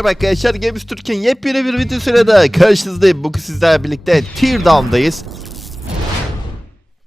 Merhaba arkadaşlar Games Türkiye'nin yepyeni bir videosuyla da karşınızdayım. Bugün sizlerle birlikte Teardown'dayız.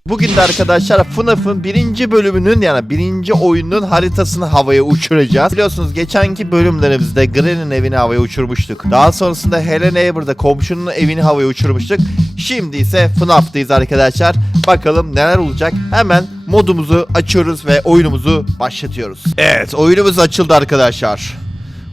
Bugün de arkadaşlar FNAF'ın birinci bölümünün yani birinci oyunun haritasını havaya uçuracağız. Biliyorsunuz geçenki bölümlerimizde Granny'nin evini havaya uçurmuştuk. Daha sonrasında Hello Neighbor'da komşunun evini havaya uçurmuştuk. Şimdi ise FNAF'tayız arkadaşlar. Bakalım neler olacak. Hemen modumuzu açıyoruz ve oyunumuzu başlatıyoruz. Evet oyunumuz açıldı arkadaşlar.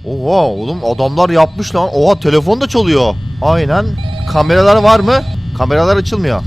Oha oğlum adamlar yapmış lan. Oha telefon da çalıyor. Aynen. Kameralar var mı? Kameralar açılmıyor.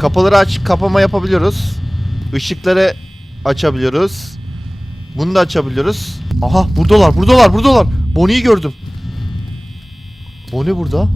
Kapıları aç kapama yapabiliyoruz. Işıkları açabiliyoruz. Bunu da açabiliyoruz. Aha buradalar buradalar buradalar. Bonnie'yi gördüm. Bonnie burada.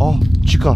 Ah Chica.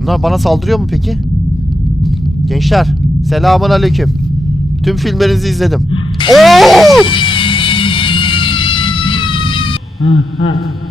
Bunlar bana saldırıyor mu peki? Gençler selamun aleyküm. Tüm filmlerinizi izledim. Oo!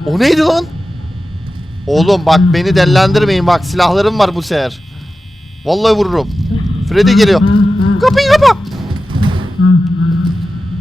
O neydi lan? Oğlum bak beni dellendirmeyin bak silahlarım var bu sefer. Vallahi vururum. Freddy geliyor. Kapıyı kapa.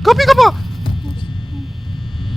Kapıyı kapa.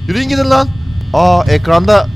Yürüyün gidin lan. Aa ekranda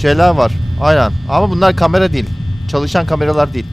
şeyler var. Aynen. Ama bunlar kamera değil. Çalışan kameralar değil.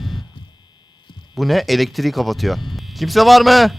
Bu ne? Elektriği kapatıyor. Kimse var mı?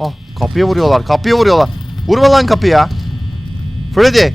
Ah kapıya vuruyorlar. Kapıya vuruyorlar. Vurma lan kapıya. Freddy.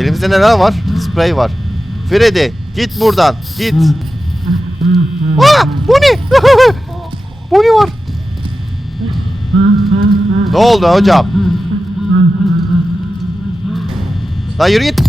Elimizde neler var? Sprey var. Freddy git buradan. Git. Aa, bu ne? bu ne var? Ne oldu hocam? Lan yürü git.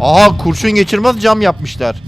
Aha kurşun geçirmez cam yapmışlar.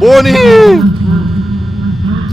Bonnie!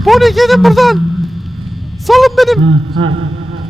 Bonnie gidin buradan. Salın benim.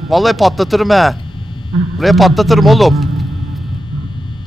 Vallahi patlatırım he. Buraya patlatırım oğlum.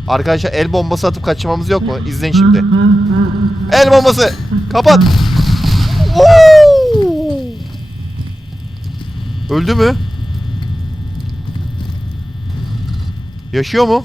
Arkadaşlar el bombası atıp kaçırmamız yok mu? İzleyin şimdi. El bombası. Kapat. Öldü mü? Yaşıyor mu?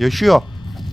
Yaşıyor.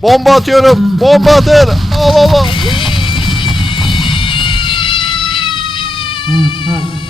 Bomba atıyorum. Bomba atır. Al al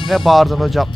Ne bağırdın hocam?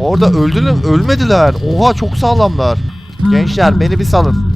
Orada öldüler, ölmediler. Oha çok sağlamlar. Gençler beni bir salın.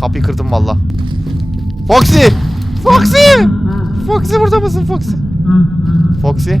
Kapıyı kırdım valla. Foxy! Foxy! Foxy burada mısın Foxy? Foxy?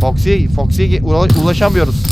Foxy, Foxy'ye ula- ulaşamıyoruz.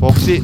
Foxy,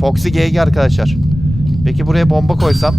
Foxy GG arkadaşlar. Peki buraya bomba koysam?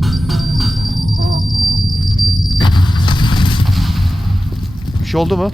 Bir şey oldu mu?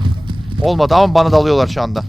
Olmadı ama bana dalıyorlar şu anda.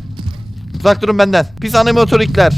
Uzak durun benden. Pis animatorikler.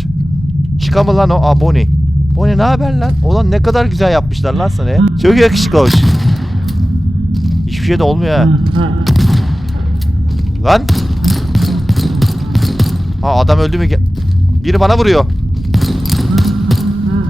Çıkamı lan o. Aa Bonnie. Bonnie ne haber lan? Ulan ne kadar güzel yapmışlar lan sana ya. Çok yakışıklı hoş. Hiçbir şey de olmuyor ha. Lan. Ha adam öldü mü? Biri bana vuruyor.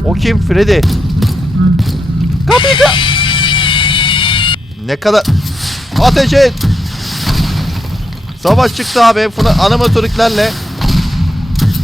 O kim? Freddy. Kapıyı ka... Ne kadar... Ateş et! Savaş çıktı abi. Animatoriklerle.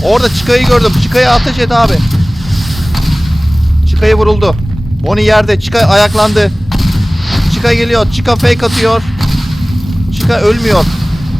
Orada Çıkayı gördüm. Çıkayı ateş et abi. Çıkayı vuruldu. Bonnie yerde. Çıkay ayaklandı. Çıka geliyor. Çıka fake atıyor. Çıka ölmüyor.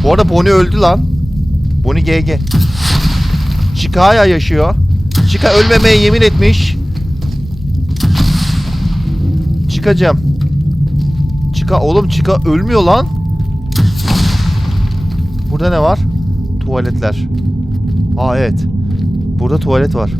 Bu arada Bonnie öldü lan. Bonnie GG. Çıka hala yaşıyor. Çıka ölmemeye yemin etmiş. Çıkacağım. Çıka oğlum Çıka ölmüyor lan. Burada ne var? Tuvaletler. Aa evet. Burada tuvalet var.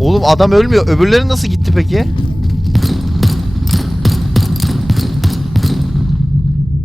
Oğlum adam ölmüyor. Öbürleri nasıl gitti peki?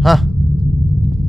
Hah.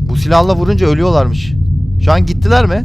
Bu silahla vurunca ölüyorlarmış. Şu an gittiler mi?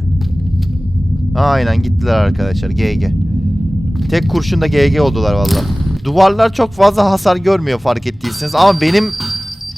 Aynen gittiler arkadaşlar. GG. Tek kurşunda GG oldular valla. Duvarlar çok fazla hasar görmüyor fark ettiyseniz ama benim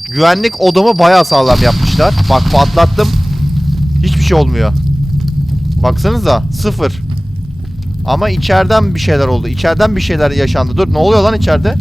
güvenlik odamı bayağı sağlam yapmışlar. Bak patlattım. Hiçbir şey olmuyor. Baksanıza sıfır. Ama içeriden bir şeyler oldu. İçeriden bir şeyler yaşandı. Dur ne oluyor lan içeride?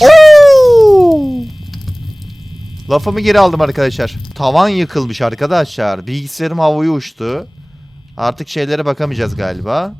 Oo! Lafımı geri aldım arkadaşlar. Tavan yıkılmış arkadaşlar. Bilgisayarım havaya uçtu. Artık şeylere bakamayacağız galiba.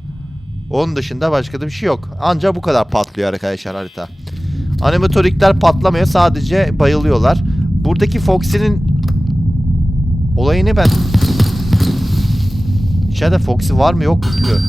Onun dışında başka da bir şey yok. Ancak bu kadar patlıyor arkadaşlar harita. Animatrikler patlamıyor sadece bayılıyorlar. Buradaki Foxy'nin olayını ben... İçeride Foxy var mı yok mu bilmiyorum.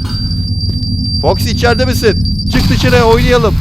Foxy içeride misin? Çık dışarı oynayalım.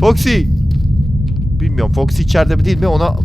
Foxy. Bilmiyorum Foxy içeride mi değil mi onu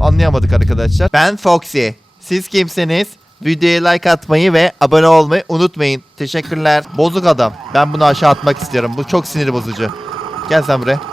anlayamadık arkadaşlar. Ben Foxy. Siz kimsiniz? Videoya like atmayı ve abone olmayı unutmayın. Teşekkürler. Bozuk adam. Ben bunu aşağı atmak istiyorum. Bu çok sinir bozucu. Gel sen buraya.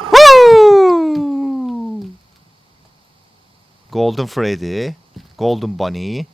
Golden Freddy. Golden Bunny.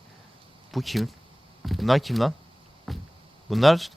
Bu kim? Bunlar kim lan? Bunlar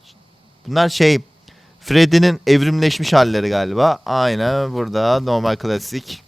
bunlar şey Freddy'nin evrimleşmiş halleri galiba. Aynen burada normal klasik.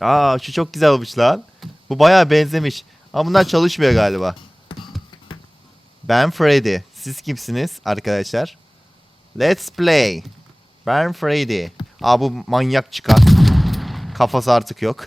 Aa şu çok güzel olmuş lan. Bu bayağı benzemiş. Ama bunlar çalışmıyor galiba. Ben Freddy. Siz kimsiniz arkadaşlar? Let's play. Ben Freddy. Aa bu manyak çıkar. Kafası artık yok.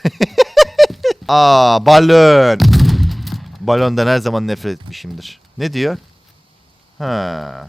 Aa balon. Balondan her zaman nefret etmişimdir. Ne diyor? Ha.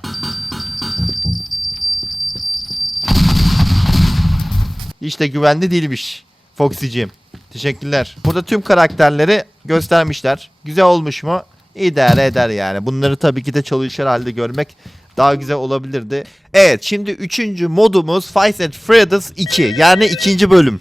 İşte güvenli değilmiş. Foxy'cim. Teşekkürler. Burada tüm karakterleri göstermişler. Güzel olmuş mu? İdare eder yani. Bunları tabii ki de çalışır halde görmek daha güzel olabilirdi. Evet şimdi üçüncü modumuz Five at Freddy's 2. Yani ikinci bölüm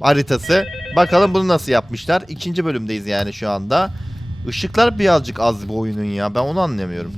haritası. Bakalım bunu nasıl yapmışlar. İkinci bölümdeyiz yani şu anda. Işıklar birazcık az bu oyunun ya. Ben onu anlamıyorum.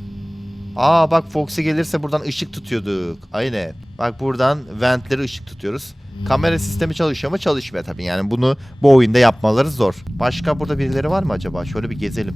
Aa bak Foxy gelirse buradan ışık tutuyorduk. Aynen. Bak buradan ventleri ışık tutuyoruz. Kamera sistemi çalışıyor mu? Çalışmıyor tabii. Yani bunu bu oyunda yapmaları zor. Başka burada birileri var mı acaba? Şöyle bir gezelim.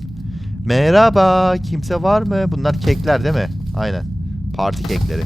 Merhaba. Kimse var mı? Bunlar kekler değil mi? Aynen. Parti kekleri.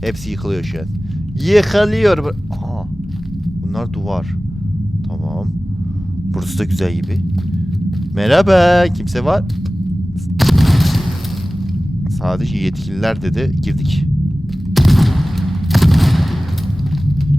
Hepsi yıkılıyor şu an. Yıkılıyor. Aa, bunlar duvar. Tamam. Burası da güzel gibi. Merhaba. Kimse var? Sadece yetkililer dedi. Girdik.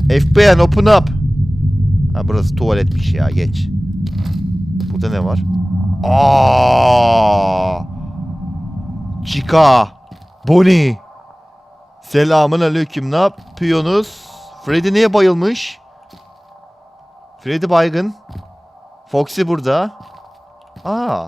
FBI open up. Ha burası tuvaletmiş ya geç. Burada ne var? Aa! Chica. Bonnie. Selamun aleyküm. Ne yapıyorsunuz? Freddy niye bayılmış? Freddy baygın. Foxy burada. Aa.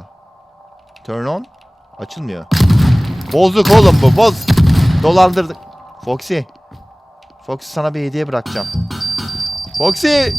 Turn on. Açılmıyor. Bozuk oğlum bu. Boz. Dolandırdık. Foxy. Foxy sana bir hediye bırakacağım. Foxy.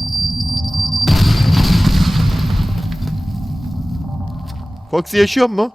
Foxy yaşıyor mu?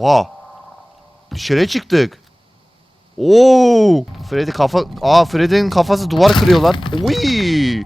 Oha. Dışarıya çıktık. Oo! Freddy kafa... Aa Freddy'nin kafası duvar kırıyorlar. Uy!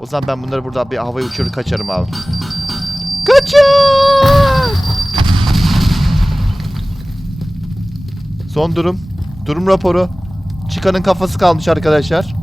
O zaman ben bunları burada bir havaya uçurur kaçarım abi. Kaçın! Son durum. Durum raporu. Çıkanın kafası kalmış arkadaşlar.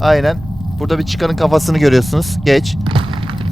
Aynen. Burada bir çıkanın kafasını görüyorsunuz. Geç.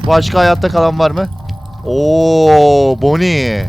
Başka hayatta kalan var mı? Oo, Bonnie.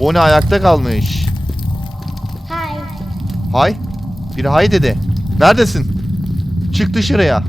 Bonnie ayakta kalmış. Hi. Hay. Biri hay dedi. Neredesin? Çık dışarıya.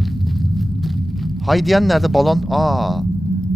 Hay diyen nerede? Balon. Aa.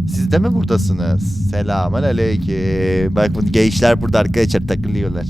Siz de mi buradasınız? Selamun aleyküm. Bak bu gençler burada arkadaşlar takılıyorlar.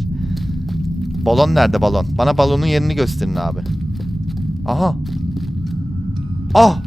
Balon nerede balon? Bana balonun yerini gösterin abi. Aha. Ah.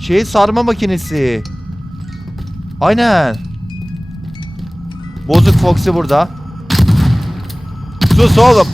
Şey sarma makinesi. Aynen. Bozuk Foxy burada. Sus oğlum.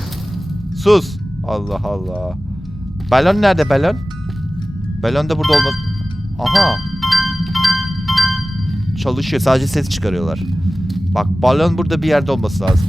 Sus. Allah Allah. Balon nerede balon? Balon da burada olmaz. Aha. Çalışıyor. Sadece ses çıkarıyorlar. Bak balon burada bir yerde olması lazım.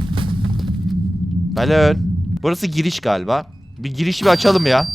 Balon. Burası giriş galiba. Bir girişi bir açalım ya.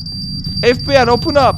FBI open up.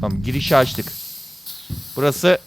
Tamam girişi açtık. Burası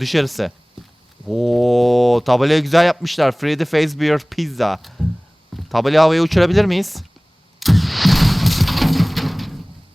dışarısı. Oo, tabelayı güzel yapmışlar. Freddy Fazbear Pizza. Tabelayı havaya uçurabilir miyiz?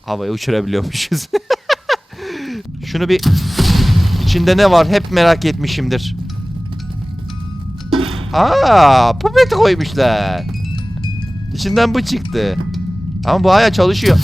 Havaya uçurabiliyormuşuz. Şunu bir içinde ne var hep merak etmişimdir. Aa, pupet koymuşlar. İçinden bu çıktı. Ama bu hala çalışıyor.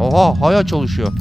Oha hala çalışıyor.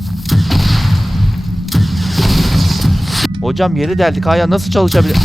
Hocam yeri deldik. Hala nasıl çalışabilir?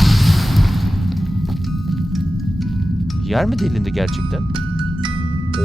Yer mi delindi gerçekten?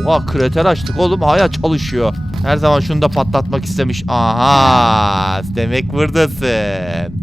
Oha krater açtık oğlum. Hala çalışıyor. Her zaman şunu da patlatmak istemiş. Aha! Demek buradasın.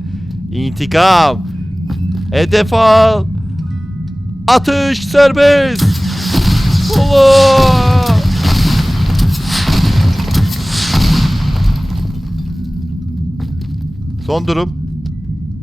İntikam. Hedef al. Atış serbest. Allah! Son durum.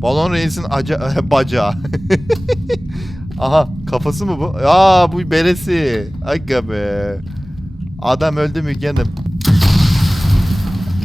Balon reisin aca bacağı. Aha kafası mı bu? Aa bu beresi. Aga be. Adam öldü Müge Hanım.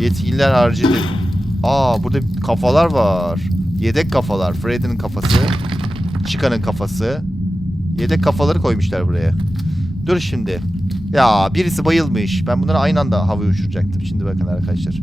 Yetkililer harcadı. Aa burada kafalar var. Yedek kafalar. Freddy'nin kafası. Chica'nın kafası. Yedek kafaları koymuşlar buraya. Dur şimdi. Ya birisi bayılmış. Ben bunları aynı anda havaya uçuracaktım. Şimdi bakın arkadaşlar.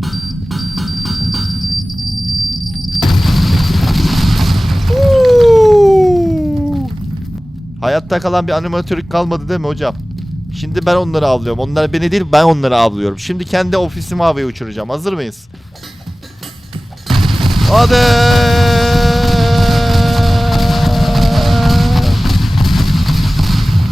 Hayatta kalan bir animatörük kalmadı değil mi hocam? Şimdi ben onları avlıyorum. Onlar beni değil ben onları avlıyorum. Şimdi kendi ofisimi havaya uçuracağım. Hazır mıyız? Hadi.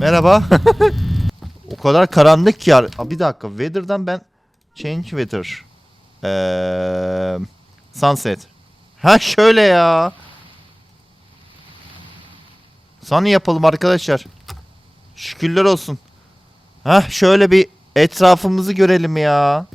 Merhaba. o kadar karanlık ki. Aa, bir dakika. Weather'dan ben change weather. Ee, sunset. Ha şöyle ya. Sunny yapalım arkadaşlar. Şükürler olsun. Ha şöyle bir etrafımızı görelim ya.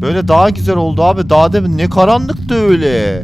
Böyle daha güzel oldu abi. Daha demin ne karanlıktı öyle.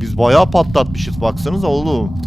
Biz bayağı patlatmışız baksanıza oğlum.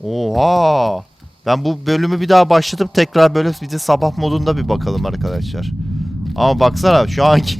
Oha. Ben bu bölümü bir daha başlatıp tekrar böyle bir de sabah modunda bir bakalım arkadaşlar. Ama baksana şu anki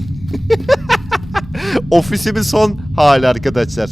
ofisimin son hali arkadaşlar.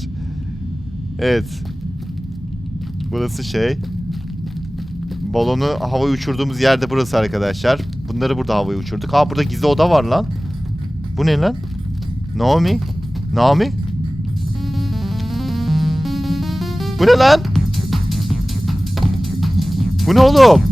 Evet. Burası şey. Balonu havaya uçurduğumuz yerde burası arkadaşlar. Bunları burada havaya uçurduk. Ha burada gizli oda var lan. Bu ne lan? Naomi? Naomi? Bu ne lan? Bu ne oğlum?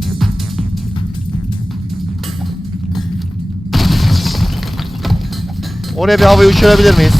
Oraya bir havaya uçurabilir miyiz?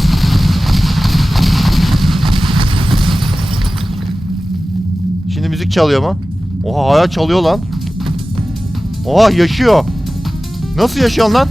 Şimdi müzik çalıyor mu? Oha hala çalıyor lan. Oha yaşıyor. Nasıl yaşıyorsun lan?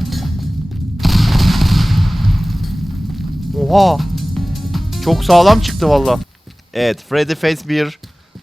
Oha. Çok sağlam çıktı valla. Evet Freddy Fazbear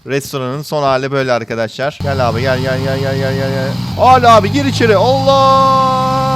restoranın son hali böyle arkadaşlar. Gel abi gel gel gel gel gel gel. Al abi gir içeri. Allah.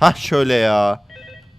Ha şöyle ya.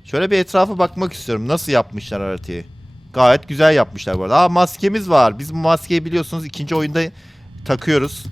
Şöyle bir etrafa bakmak istiyorum. Nasıl yapmışlar haritayı? Gayet güzel yapmışlar bu arada. Aa maskemiz var. Biz bu maskeyi biliyorsunuz ikinci oyunda takıyoruz.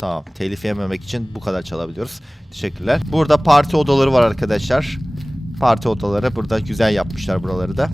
Tamam. Telif yememek için bu kadar çalabiliyoruz. Teşekkürler. Burada parti odaları var arkadaşlar. Parti odaları. Burada güzel yapmışlar buraları da.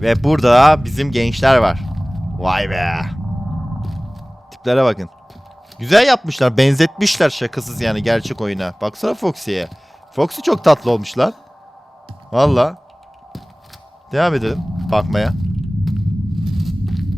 Ve burada bizim gençler var. Vay be. Tiplere bakın. Güzel yapmışlar. Benzetmişler şakasız yani gerçek oyuna. Baksana Foxy'ye. Foxy çok tatlı olmuş lan. Valla. Devam edelim bakmaya.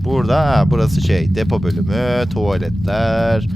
Burada ha, burası şey depo bölümü, tuvaletler.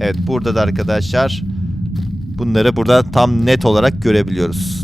Evet burada da arkadaşlar bunları burada tam net olarak görebiliyoruz.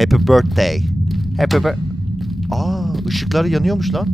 Happy birthday. Happy bir... Aa ışıkları yanıyormuş lan.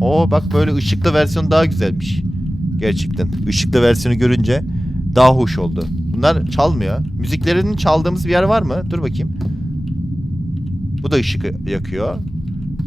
Oo bak böyle ışıklı versiyon daha güzelmiş. Gerçekten. Işıklı versiyonu görünce daha hoş oldu. Bunlar çalmıyor. Müziklerinin çaldığımız bir yer var mı? Dur bakayım. Bu da ışık yakıyor.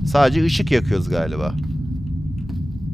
Sadece ışık yakıyoruz galiba.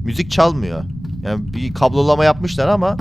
Müzik çalmıyor. Yani bir kablolama yapmışlar ama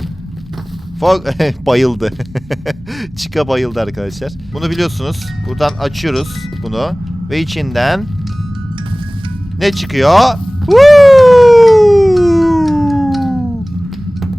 bayıldı. Chica bayıldı arkadaşlar. Bunu biliyorsunuz. Buradan açıyoruz bunu ve içinden ne çıkıyor?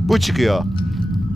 Bu çıkıyor.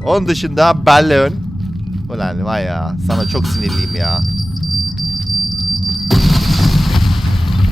Onun dışında balon. Ulan vay ya sana çok sinirliyim ya.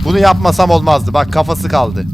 Bunu yapmasam olmazdı. Bak kafası kaldı.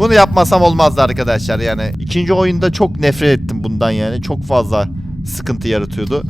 Bunu yapmasam olmazdı arkadaşlar yani. ikinci oyunda çok nefret ettim bundan yani. Çok fazla sıkıntı yaratıyordu.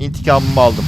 İntikamımı aldım.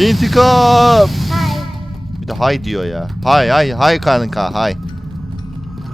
İntikam! Hi. Bir de hay diyor ya. Hay hay hay kanka hay.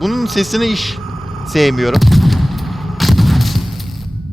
Bunun sesini hiç sevmiyorum.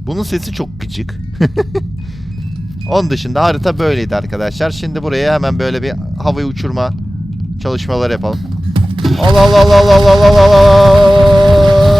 Bunun sesi çok gıcık. Onun dışında harita böyleydi arkadaşlar. Şimdi buraya hemen böyle bir havayı uçurma çalışmaları yapalım. Allah Allah Allah Allah Allah Allah Allah.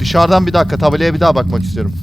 Dışarıdan bir dakika tabelaya bir daha bakmak istiyorum.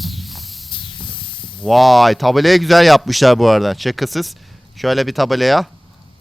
Vay tabelaya güzel yapmışlar bu arada. Şakasız. Şöyle bir tabelaya.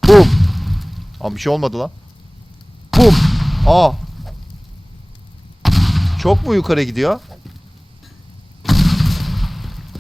Bum. Aa bir şey olmadı lan. Bum. Aa. Çok mu yukarı gidiyor?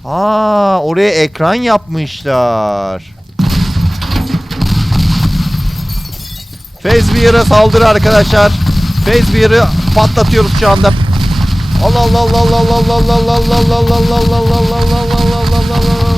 Aa oraya ekran yapmışlar. Fazbear'a saldırı arkadaşlar. Fazbear'ı patlatıyoruz şu anda. Allah Allah Allah Allah Allah Allah Allah Allah Allah Allah Allah Allah Allah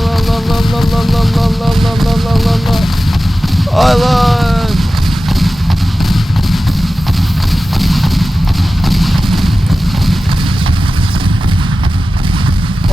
Allah Allah Allah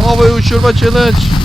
Havayı uçurma challenge.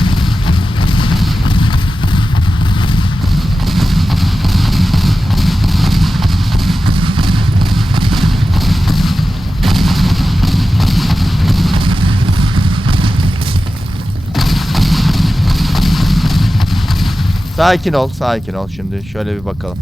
Sakin ol, sakin ol şimdi. Şöyle bir bakalım.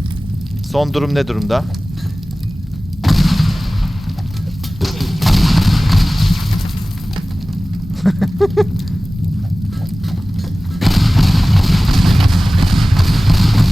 Son durum ne durumda?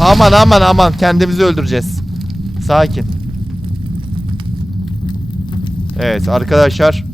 aman aman aman kendimizi öldüreceğiz. Sakin. Evet arkadaşlar.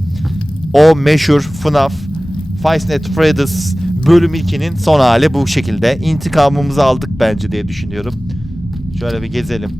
O meşhur FNAF Five Nights Freddy's bölüm 2'nin son hali bu şekilde. İntikamımızı aldık bence diye düşünüyorum. Şöyle bir gezelim.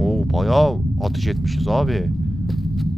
Oo bayağı ateş etmişiz abi.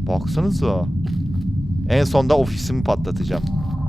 Baksanıza. En sonda ofisimi patlatacağım.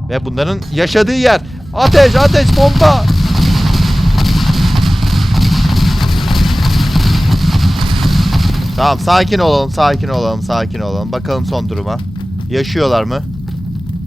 Ve bunların yaşadığı yer. Ateş ateş bomba. Tamam sakin olalım sakin olalım sakin olalım. Bakalım son duruma. Yaşıyorlar mı?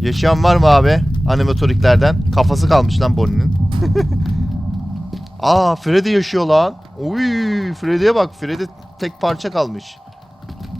Yaşayan var mı abi? Animatoriklerden. Kafası kalmış lan Bonnie'nin. Aa Freddy yaşıyor lan. Uy Freddy'ye bak. Freddy tek parça kalmış.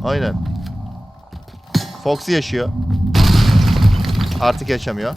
Aynen. Foxy yaşıyor. Artık yaşamıyor.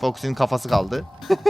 Foxy'nin kafası kaldı.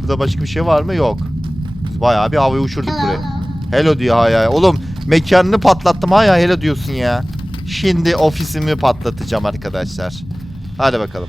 Burada başka bir şey var mı? Yok. Biz bayağı bir havaya uçurduk Hello. buraya. Hello diyor ha ya. Oğlum mekanını patlattım ha ya hello diyorsun ya. Şimdi ofisimi patlatacağım arkadaşlar. Hadi bakalım.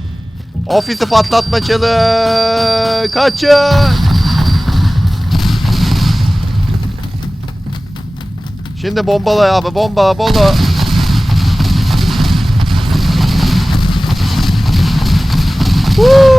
Ofisi patlatma çalı. Kaçın. Şimdi bombala abi bomba bomba. Woo!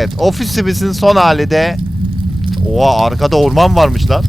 Evet ofisimizin son hali de Oha arkada orman varmış lan.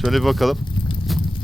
Şöyle bir bakalım.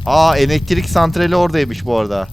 Aa elektrik santrali oradaymış bu arada.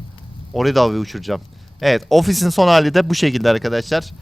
Orayı da havaya uçuracağım. Evet ofisin son hali de bu şekilde arkadaşlar.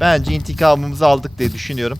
Bence intikamımızı aldık diye düşünüyorum.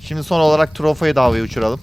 Şimdi son olarak Trofo'yu da havaya uçuralım.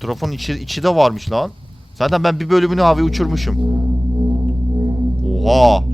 Trofo'nun içi, içi de varmış lan. Zaten ben bir bölümünü havaya uçurmuşum. Oha!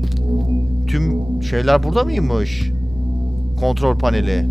Tüm şeyler burada mıymış? Kontrol paneli.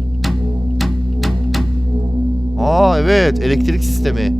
Aa evet elektrik sistemi.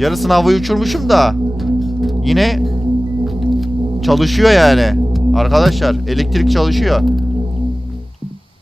Yarısını havaya uçurmuşum da. Yine çalışıyor yani. Arkadaşlar elektrik çalışıyor.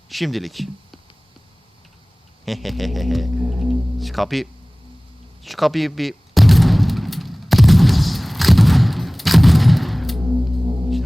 Şimdilik. şu kapıyı şu kapıyı bir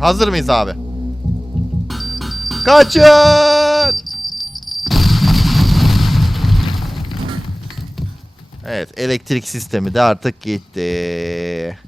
Hazır mıyız abi? Kaçın! Evet, elektrik sistemi de artık gitti.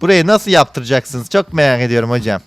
Burayı nasıl yaptıracaksınız? Çok merak ediyorum hocam.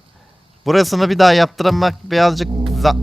Burasını bir daha yaptırmak birazcık za...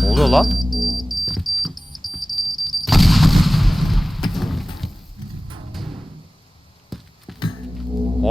Ne oluyor lan?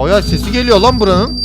Aya sesi geliyor lan buranın.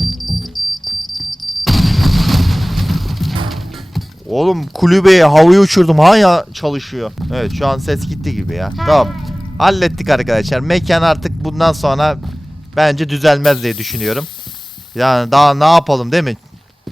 Oğlum kulübeye havaya uçurdum hala çalışıyor. Evet şu an ses gitti gibi ya. Tamam. Hallettik arkadaşlar. Mekan artık bundan sonra bence düzelmez diye düşünüyorum. Yani daha ne yapalım değil mi?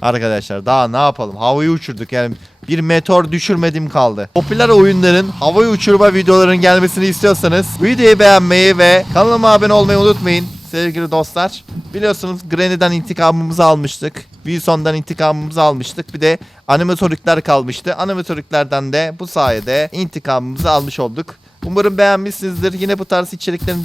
Arkadaşlar daha ne yapalım? Havayı uçurduk yani bir meteor düşürmedim kaldı. Popüler oyunların havayı uçurma videolarının gelmesini istiyorsanız videoyu beğenmeyi ve kanalıma abone olmayı unutmayın sevgili dostlar. Biliyorsunuz Granny'den intikamımızı almıştık. Wilson'dan intikamımızı almıştık. Bir de animatorikler kalmıştı. Animatoriklerden de bu sayede intikamımızı almış olduk. Umarım beğenmişsinizdir. Yine bu tarz içeriklerin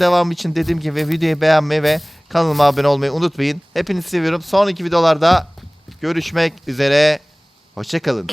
devamı için dediğim gibi videoyu beğenmeyi ve kanalıma abone olmayı unutmayın. Hepinizi seviyorum. Sonraki videolarda görüşmek üzere. Hoşçakalın.